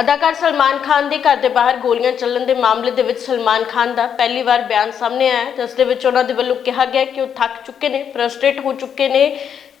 ਅਦਾਕਾਰ ਸਲਮਾਨ ਖਾਨ ਦੇ ਘਰ ਦੇ ਬਾਹਰ ਗੋਲੀਆਂ ਚੱਲਣ ਦੇ ਮਾਮਲੇ ਦੇ ਵਿੱਚ ਸਲਮਾਨ ਖਾਨ ਦਾ ਪਹਿਲੀ ਵਾਰ ਬਿਆਨ ਸਾਹਮਣੇ ਆਇਆ ਜਿਸ ਦੇ ਵਿੱਚ ਉਹਨਾਂ ਦੇ ਵੱਲੋਂ ਕਿਹਾ ਗਿਆ ਕਿ ਉਹ ਥੱਕ ਚੁੱਕੇ ਨੇ ਫਰਸਟ੍ਰੇਟ ਹੋ ਚੁੱਕੇ ਨੇ।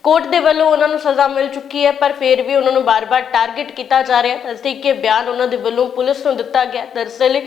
ਕੋਰਟ ਦੇ ਵੱਲੋਂ ਉਹਨਾਂ ਨੂੰ ਸਜ਼ਾ ਮਿਲ ਚੁੱਕੀ ਹੈ, ਪਰ ਫਿਰ ਵੀ ਉਹਨਾਂ ਨੂੰ ਬਾਰ-ਬਾਰ ਟਾਰਗੇਟ ਕੀਤਾ ਜਾ ਰਿਹਾ ਹੈ। ਦੱਸਦੇ ਕਿ ਬਿਆਨ ਉਹਨਾਂ ਦੇ ਵੱਲੋਂ ਪੁਲਿਸ ਨੂੰ ਦਿੱਤਾ ਗਿਆ ਦਰਅਸਲ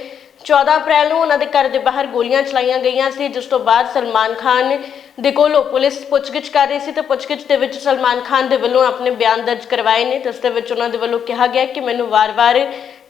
14 ਅਪ੍ਰੈਲ ਨੂੰ ਉਹਨਾਂ ਦੇ ਘਰ ਦੇ ਬਾਹਰ ਗੋਲੀਆਂ ਚਲਾਈਆਂ ਗਈਆਂ ਸੀ, ਜਿਸ ਤੋਂ ਬਾਅਦ ਸਲਮਾਨ ਖਾਨ ਦੇ ਕੋਲੋਂ ਪੁਲਿਸ ਪੁੱਛਗਿੱਛ ਕਰ ਰਹੀ ਸੀ ਤੇ ਪੁੱਛਗਿੱਛ ਦੇ ਵਿੱਚ ਸਲਮਾਨ ਖਾਨ ਦੇ ਵੱਲੋਂ ਆਪਣੇ ਬਿਆਨ ਦਰਜ ਕਰਵਾਏ ਨੇ। ਜਿਸ ਦੇ ਵਿੱਚ ਉਹਨਾਂ ਦੇ ਵੱਲੋਂ ਕਿਹਾ ਗਿਆ ਕਿ ਮੈਨੂੰ ਵਾਰ-ਵਾਰ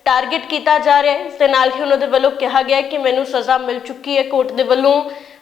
ਟਾਰਗੇਟ ਕੀਤਾ ਜਾ ਰਿਹਾ ਹੈ। ਇਸ ਦੇ ਨਾਲ ਹੀ ਉਹਨਾਂ ਦੇ ਵੱਲੋਂ ਕਿਹਾ ਗਿਆ ਕਿ ਮੈਨੂੰ ਸਜ਼ਾ ਮਿਲ ਚੁੱਕੀ ਹੈ ਕੋਰਟ ਦੇ ਵੱਲੋਂ।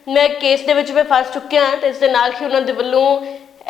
ਮੈਂ ਕੇਸ ਦੇ ਵਿੱਚ ਵੀ ਫਸ ਚੁੱਕਿਆ ਹਾਂ ਤੇ ਇਸ ਦੇ ਨਾਲ ਹੀ ਉਹਨਾਂ ਦੇ ਵੱਲੋਂ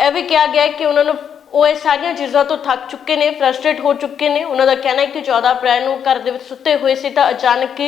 ਇਹ ਵੀ ਕਿਹਾ ਗਿਆ ਕਿ ਉਹਨਾਂ ਨੂੰ ਉਹ ਇਹ ਸਾਰੀਆਂ ਚੀਜ਼ਾਂ ਤੋਂ ਥੱਕ ਚੁੱਕੇ ਨੇ ਫਰਸਟ੍ਰੇਟ ਹੋ ਚੁੱਕੇ ਨੇ। ਉਹਨਾਂ ਦਾ ਕਹਿਣਾ ਹੈ ਕਿ 14 ਅਪ੍ਰੈਲ ਨੂੰ ਘਰ ਦੇ ਵਿੱਚ ਸੁੱਤੇ ਹੋਏ ਸੀ ਤਾਂ ਅਚਾਨਕ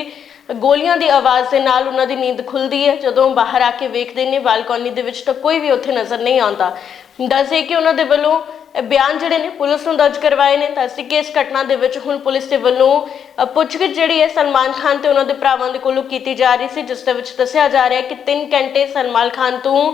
ਗੋਲੀਆਂ ਦੀ ਆਵਾਜ਼ ਦੇ ਨਾਲ ਉਹਨਾਂ ਦੀ ਨੀਂਦ ਖੁੱਲਦੀ ਹੈ। ਜਦੋਂ ਬਾਹਰ ਆ ਕੇ ਵੇਖਦੇ ਨੇ, ਵਾਲ ਬਾਲਕੋਨੀ ਦੇ ਵਿੱਚ ਤਾਂ ਕੋਈ ਵੀ ਉੱਥੇ ਨਜ਼ਰ ਨਹੀਂ ਆਉਂਦਾ। ਦੱਸੇ ਕਿ ਉਹਨਾਂ ਦੇ ਵੱਲੋਂ ਬਿਆਨ ਜਿਹੜੇ ਨੇ, ਪੁਲਿਸ ਨੂੰ ਦਰਜ ਕਰਵਾਏ ਨੇ। ਤਾਂ ਅਸੀਂ ਕਿ ਇਸ ਘਟਨਾ ਦੇ ਵਿੱਚ ਹੁਣ ਪੁਲਿਸ ਦੇ ਵੱਲੋਂ ਪੁੱਛਗਿੱਛ ਜਿਹੜੀ ਹੈ, ਸਲਮਾਨ ਖਾਨ ਤੇ ਉਹਨਾਂ ਦੇ ਭਰਾਵਾਂ ਦੇ ਕੋਲੋਂ ਕੀਤੀ ਜਾ ਰਹੀ ਸੀ, ਜਿਸ ਦੇ ਵਿੱਚ ਦੱਸਿਆ ਜਾ ਰਿਹਾ ਹੈ ਕਿ 3 ਘੰਟੇ ਸਲਮਾਨ ਖਾਨ ਤੋਂ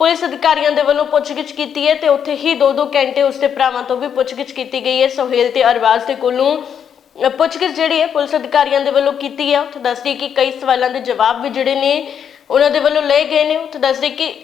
ਪੁਲਿਸ ਅਧਿਕਾਰੀਆਂ ਦੇ ਵੱਲੋਂ ਪੁੱਛਗਿੱਛ ਕੀਤੀ ਹੈ ਤੇ ਉੱਥੇ ਹੀ 2-2 ਘੰਟੇ ਉਸ ਦੇ ਭਰਾਵਾਂ ਤੋਂ ਵੀ ਪੁੱਛਗਿੱਛ ਕੀਤੀ ਗਈ ਹੈ। ਸੁਹੇਲ ਤੇ ਅਰਵਾਜ਼ ਦੇ ਕੋਲੋਂ ਪੁੱਛਗਿੱਛ ਜਿਹੜੀ ਹੈ ਪੁਲਿਸ ਅਧਿਕਾਰੀਆਂ ਦੇ ਵੱਲੋਂ ਕੀਤੀ ਹੈ। ਉੱਥੇ ਦੱਸਦੀ ਕਿ ਕਈ ਸਵਾਲਾਂ ਦੇ ਜਵਾਬ ਵੀ ਜਿਹੜੇ ਨੇ, ਉਹਨਾਂ ਦੇ ਵੱਲੋਂ ਲਏ ਗਏ ਨੇ। ਉੱਥੇ ਦੱਸਦੀ ਕਿ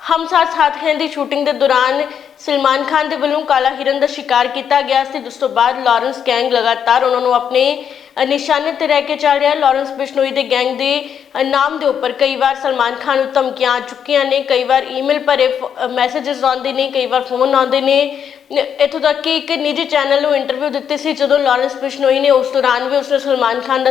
ਹਮ ਸਾਥ ਸਾਥ हैं ਦੀ ਸ਼ੂਟਿੰਗ ਦੇ ਦੌਰਾਨ ਸਲਮਾਨ ਖਾਨ ਦੇ ਵੱਲੋਂ ਕਾਲਾ ਹਿਰਨ ਦਾ ਸ਼ਿਕਾਰ ਕੀਤਾ ਗਿਆ ਸੀ। ਜਿਸ ਤੋਂ ਬਾਅਦ ਲਾਰੈਂਸ ਗੈਂਗ ਲਗਾਤਾਰ ਉਹਨਾਂ ਨੂੰ ਆਪਣੇ ਨਿਸ਼ਾਨੇ ਤੇ ਰਹਿ ਕੇ ਚੱਲ ਰਿਹਾ ਹੈ। ਲਾਰੈਂਸ ਬਿਸ਼ਨੋਈ ਦੇ ਗੈਂਗ ਦੇ ਨਾਮ ਦੇ ਉੱਪਰ ਕਈ ਵਾਰ ਸਲਮਾਨ ਖਾਨ ਨੂੰ ਧਮਕੀਆਂ ਆ ਚੁੱਕੀਆਂ ਨੇ, ਕਈ ਵਾਰ ਈਮੇਲ ਭਰੇ ਮੈਸੇजेस ਆਉਂਦੇ ਨੇ, ਕਈ ਵਾਰ ਫੋਨ ਆਉਂਦੇ ਨੇ। ਨ- ਇੱਥੋਂ ਤੱਕ ਕਿ ਇੱਕ ਨਿੱਜੀ ਚੈਨਲ ਨੂੰ ਇੰਟਰਵਿਊ ਦਿੱਤੀ ਸੀ ਜਦੋਂ ਲਾਰੈਂਸ ਬਿਸ਼ਨੋਈ ਨੇ ਉਸ ਦੌਰਾਨ ਵੀ ਉਸਨੇ ਸਲਮਾਨ ਖਾਨ ਦਾ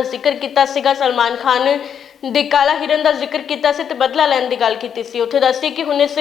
ਜ਼ਿਕਰ ਕੀਤਾ ਸੀਗਾ। ਸਲਮਾਨ ਖਾਨ ਦੇ ਕਾਲਾ ਹਿਰਨ ਦਾ ਜ਼ਿਕਰ ਕੀਤਾ ਸੀ ਤੇ ਬਦਲਾ ਲੈਣ ਦੀ ਗੱਲ ਕੀਤੀ ਸੀ। ਉੱਥੇ ਦੱਸਦੀ ਕਿ ਹੁਣ ਇਸ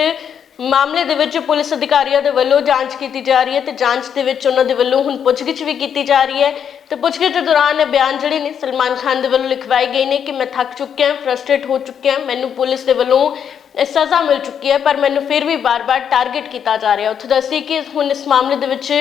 ਮਾਮਲੇ ਦੇ ਵਿੱਚ ਪੁਲਿਸ ਅਧਿਕਾਰੀਆਂ ਦੇ ਵੱਲੋਂ ਜਾਂਚ ਕੀਤੀ ਜਾ ਰਹੀ ਹੈ ਤੇ ਜਾਂਚ ਦੇ ਵਿੱਚ ਉਹਨਾਂ ਦੇ ਵੱਲੋਂ ਹੁਣ ਪੁੱਛਗਿੱਛ ਵੀ ਕੀਤੀ ਜਾ ਰਹੀ ਹੈ। ਤੇ ਪੁੱਛਗਿੱਛ ਦੇ ਦੌਰਾਨ ਇਹ ਬਿਆਨ ਜਿਹੜੇ ਨੇ ਸਲਮਾਨ ਖਾਨ ਦੇ ਵੱਲੋਂ ਲਿਖਵਾਏ ਗਏ ਨੇ ਕਿ ਮੈਂ ਥੱਕ ਚੁੱਕਿਆ ਹਾਂ ਫਰਸਟ੍ਰੇਟ ਹੋ ਚੁੱਕਿਆ ਹਾਂ, ਮੈਨੂੰ ਪੁਲਿਸ ਦੇ ਵੱਲੋਂ ਇਹ ਸਜ਼ਾ ਮਿਲ ਚੁੱਕੀ ਹੈ, ਪਰ ਮੈਨੂੰ ਫਿਰ ਵੀ ਬਾਰ-ਬਾਰ ਟਾਰਗੇਟ ਕੀਤਾ ਜਾ ਰਿਹਾ। ਉੱਥੇ ਦੱਸੀ ਕਿ ਹੁਣ ਇਸ ਮਾਮਲੇ ਦੇ ਵਿੱਚ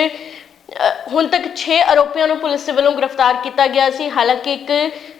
ਹੁਣ ਤੱਕ 6 ਆਰੋਪੀਆਂ ਨੂੰ ਪੁਲਿਸ ਦੇ ਵੱਲੋਂ ਗ੍ਰਿਫਤਾਰ ਕੀਤਾ ਗਿਆ ਸੀ। ਹਾਲਾਂਕਿ ਇੱਕ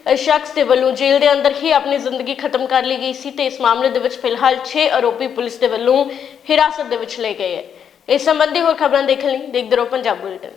ਸ਼ਖਸ ਦੇ ਵੱਲੋਂ ਜੇਲ੍ਹ ਦੇ ਅੰਦਰ ਹੀ ਆਪਣੀ ਜ਼ਿੰਦਗੀ ਖਤਮ ਕਰ ਲਈ ਗਈ ਸੀ ਤੇ ਇਸ ਮਾਮਲੇ ਦੇ ਵਿੱਚ ਫਿਲਹਾਲ 6 ਆਰੋਪੀ ਪੁਲਿਸ ਦੇ ਵੱਲੋਂ ਹਿਰਾਸਤ ਦੇ ਵਿੱਚ ਲਏ ਗਏ ਹੈ। ਇਸ ਸੰਬੰਧੀ ਹੋਰ ਖਬਰਾਂ ਦੇਖਣ ਲਈ ਦੇਖਦੇ ਰਹੋ ਪੰਜਾਬ ਬੁਲੇਟਿਨ।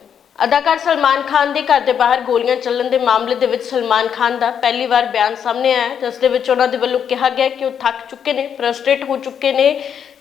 ਅਦਾਕਾਰ ਸਲਮਾਨ ਖਾਨ ਦੇ ਘਰ ਦੇ ਬਾਹਰ ਗੋਲੀਆਂ ਚੱਲਣ ਦੇ ਮਾਮਲੇ ਦੇ ਵਿੱਚ ਸਲਮਾਨ ਖਾਨ ਦਾ ਪਹਿਲੀ ਵਾਰ ਬਿਆਨ ਸਾਹਮਣੇ ਆਇਆ ਜਿਸ ਦੇ ਵਿੱਚ ਉਹਨਾਂ ਦੇ ਵੱਲੋਂ ਕਿਹਾ ਗਿਆ ਕਿ ਉਹ ਥੱਕ ਚੁੱਕੇ ਨੇ ਫਰਸਟ੍ਰੇਟ ਹੋ ਚੁੱਕੇ ਨੇ।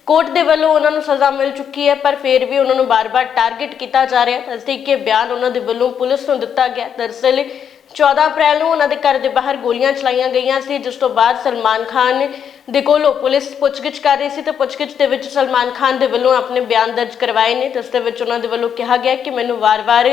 ਕੋਰਟ ਦੇ ਵੱਲੋਂ ਉਹਨਾਂ ਨੂੰ ਸਜ਼ਾ ਮਿਲ ਚੁੱਕੀ ਹੈ, ਪਰ ਫਿਰ ਵੀ ਉਹਨਾਂ ਨੂੰ ਬਾਰ-ਬਾਰ ਟਾਰਗੇਟ ਕੀਤਾ ਜਾ ਰਿਹਾ ਹੈ। ਦੱਸਦੇ ਕਿ ਬਿਆਨ ਉਹਨਾਂ ਦੇ ਵੱਲੋਂ ਪੁਲਿਸ ਨੂੰ ਦਿੱਤਾ ਗਿਆ। ਦਰਅਸਲ 14 ਅਪ੍ਰੈਲ ਨੂੰ ਉਹਨਾਂ ਦੇ ਘਰ ਦੇ ਬਾਹਰ ਗੋਲੀਆਂ ਚਲਾਈਆਂ ਗਈਆਂ ਸੀ, ਜਿਸ ਤੋਂ ਬਾਅਦ ਸਲਮਾਨ ਖਾਨ ਦੇ ਕੋਲੋਂ ਪੁਲਿਸ ਪੁੱਛਗਿੱਛ ਕਰ ਰਹੀ ਸੀ ਤੇ ਪੁੱਛਗਿੱਛ ਦੇ ਵਿੱਚ ਸਲਮਾਨ ਖਾਨ ਦੇ ਵੱਲੋਂ ਆਪਣੇ ਬਿਆਨ ਦਰਜ ਕਰਵਾਏ ਨੇ ਜਿਸ ਦੇ ਵਿੱਚ ਉਹਨਾਂ ਦੇ ਵੱਲੋਂ ਕਿਹਾ ਗਿਆ ਕਿ ਮੈਨੂੰ ਵਾਰ-ਵਾਰ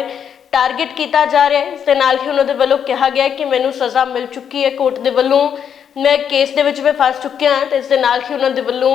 ਟਾਰਗੇਟ ਕੀਤਾ ਜਾ ਰਿਹਾ ਹੈ। ਇਸ ਦੇ ਨਾਲ ਹੀ ਉਹਨਾਂ ਦੇ ਵੱਲੋਂ ਕਿਹਾ ਗਿਆ ਕਿ ਮੈਨੂੰ ਸਜ਼ਾ ਮਿਲ ਚੁੱਕੀ ਹੈ। ਕੋਰਟ ਦੇ ਵੱਲੋਂ ਮੈਂ ਕੇਸ ਦੇ ਵਿੱਚ ਵੀ ਫਸ ਚੁੱਕਿਆ ਹਾਂ ਤੇ ਇਸ ਦੇ ਨਾਲ ਹੀ ਉਹਨਾਂ ਦੇ ਵੱਲੋਂ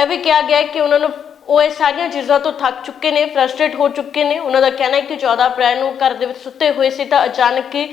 ਇਹ ਵੀ ਕਿਹਾ ਗਿਆ ਕਿ ਉਹਨਾਂ ਨੂੰ ਉਹ ਇਹ ਸਾਰੀਆਂ ਚੀਜ਼ਾਂ ਤੋਂ ਥੱਕ ਚੁੱਕੇ ਨੇ ਫਰਸਟ੍ਰੇਟ ਹੋ ਚੁੱਕੇ ਨੇ। ਉਹਨਾਂ ਦਾ ਕਹਿਣਾ ਹੈ ਕਿ 14 ਅਪ੍ਰੈਲ ਨੂੰ ਘਰ ਦੇ ਵਿੱਚ ਸੁੱਤੇ ਹੋਏ ਸੀ ਤਾਂ ਅਚਾਨਕ ਹੀ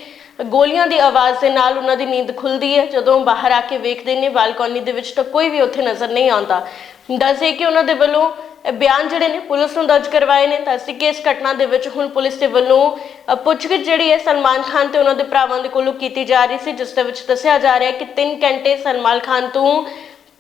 ਗੋਲੀਆਂ ਦੀ ਆਵਾਜ਼ ਦੇ ਨਾਲ ਉਹਨਾਂ ਦੀ ਨੀਂਦ ਖੁੱਲਦੀ ਹੈ। ਜਦੋਂ ਬਾਹਰ ਆ ਕੇ ਵੇਖਦੇ ਨੇ ਬਾਲਕੋਨੀ ਦੇ ਵਿੱਚ ਤਾਂ ਕੋਈ ਵੀ ਉੱਥੇ ਨਜ਼ਰ ਨਹੀਂ ਆਉਂਦਾ। ਦੱਸੇ ਕਿ ਉਹਨਾਂ ਦੇ ਵੱਲੋਂ ਬਿਆਨ ਜਿਹੜੇ ਨੇ ਪੁਲਿਸ ਨੂੰ ਦਰਜ ਕਰਵਾਏ ਨੇ। ਤਾਂ ਅਸੀਂ ਕਿ ਇਸ ਘਟਨਾ ਦੇ ਵਿੱਚ ਹੁਣ ਪੁਲਿਸ ਦੇ ਵੱਲੋਂ ਪੁੱਛਗਿੱਛ ਜਿਹੜੀ ਹੈ ਸਲਮਾਨ ਖਾਨ ਤੇ ਉਹਨਾਂ ਦੇ ਭਰਾਵਾਂ ਦੇ ਕੋਲੋਂ ਕੀਤੀ ਜਾ ਰਹੀ ਸੀ, ਜਿਸ ਦੇ ਵਿੱਚ ਦੱਸਿਆ ਜਾ ਰਿਹਾ ਹੈ ਕਿ 3 ਘੰਟੇ ਸਲਮਾਨ ਖਾਨ ਤੋਂ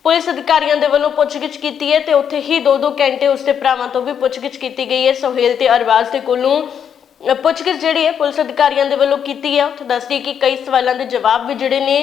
ਪੁਲਿਸ ਅਧਿਕਾਰੀਆਂ ਦੇ ਵੱਲੋਂ ਪੁੱਛਗਿੱਛ ਕੀਤੀ ਹੈ ਤੇ ਉੱਥੇ ਹੀ 2-2 ਘੰਟੇ ਉਸ ਭਰਾਵਾਂ ਤੋਂ ਵੀ ਪੁੱਛਗਿੱਛ ਕੀਤੀ ਗਈ ਹੈ। ਸੁਹੇਲ ਤੇ ਅਰਬਾਜ਼ ਦੇ ਕੋਲੋਂ ਪੁੱਛਗਿੱਛ ਜਿਹੜੀ ਹੈ ਪੁਲਿਸ ਅਧਿਕਾਰੀਆਂ ਦੇ ਵੱਲੋਂ ਕੀਤੀ ਹੈ। ਉੱਥੇ ਦੱਸਦੀ ਕਿ ਕਈ ਸਵਾਲਾਂ ਦੇ ਜਵਾਬ ਵੀ ਜਿਹੜੇ ਨੇ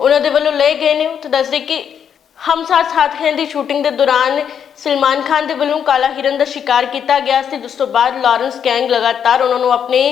ਉਹਨਾਂ ਦੇ ਵੱਲੋਂ ਲਏ ਗਏ ਨੇ। ਉੱਥੇ ਦੱਸਦੀ ਕਿ ਹਮ ਸਾਥ ਸਾਥ हैं ਦੀ ਸ਼ੂਟਿੰਗ ਦੇ ਦੌਰਾਨ ਸਲਮਾਨ ਖਾਨ ਦੇ ਵੱਲੋਂ ਕਾਲਾ ਹਿਰਨ ਦਾ ਸ਼ਿਕਾਰ ਕੀਤਾ ਗਿਆ ਸੀ। ਜਿਸ ਤੋਂ ਬਾਅਦ ਲਾਰੈਂਸ ਗੈਂਗ ਲਗਾਤਾਰ ਉਹਨਾਂ ਨੂੰ ਆਪਣੇ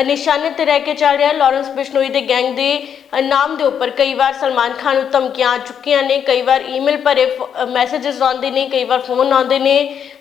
ਨਿਸ਼ਾਨੇ ਤੇ ਰਹਿ ਕੇ ਚੱਲ ਰਿਹਾ ਹੈ। ਲਾਰੈਂਸ ਬਿਸ਼ਨੋਈ ਦੇ ਗੈਂਗ ਦੇ ਨਾਮ ਦੇ ਉੱਪਰ ਕਈ ਵਾਰ ਸਲਮਾਨ ਖਾਨ ਨੂੰ ਧਮਕੀਆਂ ਆ ਚੁੱਕੀਆਂ ਨੇ, ਕਈ ਵਾਰ ਈਮੇਲ ਭਰੇ ਮੈਸੇजेस ਆਉਂਦੇ ਨੇ, ਕਈ ਵਾਰ ਫੋਨ ਆਉਂਦੇ ਨੇ।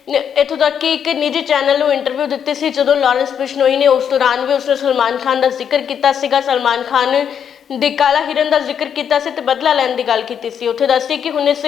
ਨ- ਇੱਥੋਂ ਤੱਕ ਕਿ ਇੱਕ ਨਿੱਜੀ ਚੈਨਲ ਨੂੰ ਇੰਟਰਵਿਊ ਦਿੱਤੀ ਸੀ ਜਦੋਂ ਲਾਰੈਂਸ ਬਿਸ਼ਨੋਈ ਨੇ ਉਸ ਦੌਰਾਨ ਵੀ ਉਸਨੇ ਸਲਮਾਨ ਖਾਨ ਦਾ ਜ਼ਿਕਰ ਕੀਤਾ ਸੀਗਾ। ਸਲਮਾਨ ਖਾਨ ਦੇ ਕਾਲਾ ਹਿਰਨ ਦਾ ਜ਼ਿਕਰ ਕੀਤਾ ਸੀ ਤੇ ਬਦਲਾ ਲੈਣ ਦੀ ਗੱਲ ਕੀਤੀ ਸੀ। ਉੱਥੇ ਦੱਸੀ ਕਿ ਹੁਣ ਇਸ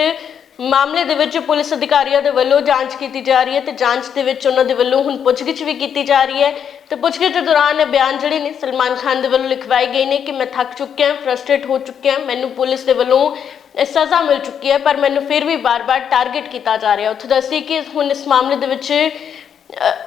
ਮਾਮਲੇ ਦੇ ਵਿੱਚ ਪੁਲਿਸ ਅਧਿਕਾਰੀਆਂ ਦੇ ਵੱਲੋਂ ਜਾਂਚ ਕੀਤੀ ਜਾ ਰਹੀ ਹੈ ਤੇ ਜਾਂਚ ਦੇ ਵਿੱਚ ਉਹਨਾਂ ਦੇ ਵੱਲੋਂ ਹੁਣ ਪੁੱਛਗਿੱਛ ਵੀ ਕੀਤੀ ਜਾ ਰਹੀ ਹੈ। ਤੇ ਪੁੱਛਗਿੱਛ ਦੇ ਦੌਰਾਨ ਇਹ ਬਿਆਨ ਜਿਹੜੇ ਨੇ ਸਲਮਾਨ ਖਾਨ ਦੇ ਵੱਲੋਂ ਲਿਖਵਾਏ ਗਏ ਨੇ ਕਿ ਮੈਂ ਥੱਕ ਚੁੱਕਿਆ ਹਾਂ ਫਰਸਟ੍ਰੇਟ ਹੋ ਚੁੱਕਿਆ ਮੈਨੂੰ ਪੁਲਿਸ ਦੇ ਵੱਲੋਂ ਇਹ ਸਜ਼ਾ ਮਿਲ ਚੁੱਕੀ ਹੈ, ਪਰ ਮੈਨੂੰ ਫਿਰ ਵੀ ਬਾਰ-ਬਾਰ ਟਾਰਗੇਟ ਕੀਤਾ ਜਾ ਰਿਹਾ। ਉੱਥੇ ਦੱਸੀ ਕਿ ਹੁਣ ਇਸ ਮਾਮਲੇ ਦੇ ਵਿੱਚ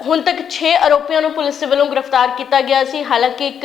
ਹੁਣ ਤੱਕ 6 ਆਰੋਪੀਆਂ ਨੂੰ ਪੁਲਿਸ ਦੇ ਵੱਲੋਂ ਗ੍ਰਿਫਤਾਰ ਕੀਤਾ ਗਿਆ ਸੀ। ਹਾਲਾਂਕਿ ਇੱਕ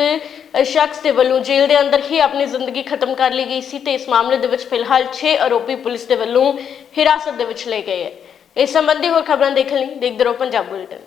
ਸ਼ਖਸ ਦੇ ਵੱਲੋਂ ਜੇਲ੍ਹ ਦੇ ਅੰਦਰ ਹੀ ਆਪਣੀ ਜ਼ਿੰਦਗੀ ਖਤਮ ਕਰ ਲਈ ਗਈ ਸੀ ਤੇ ਇਸ ਮਾਮਲੇ ਦੇ ਵਿੱਚ ਫਿਲਹਾਲ 6 ਆਰੋਪੀ ਪੁਲਿਸ ਦੇ ਵੱਲੋਂ ਹਿਰਾਸਤ ਦੇ ਵਿੱਚ ਲਏ ਗਏ ਹੈ। ਇਸ ਸੰਬੰਧੀ ਹੋਰ ਖਬਰਾਂ ਦੇਖਣ ਲਈ ਦੇਖਦੇ ਰਹੋ ਪੰਜਾਬ ਬੁਲੇਟਿਨ।